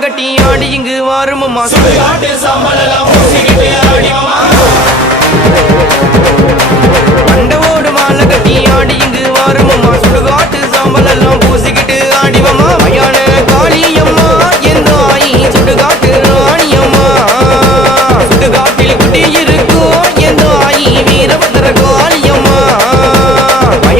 கட்டி ஆடி இங்கு வாருமம்மா. மண்டவோடு மாலை கட்டி ஆடி இங்கு வாரும்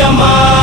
Amar.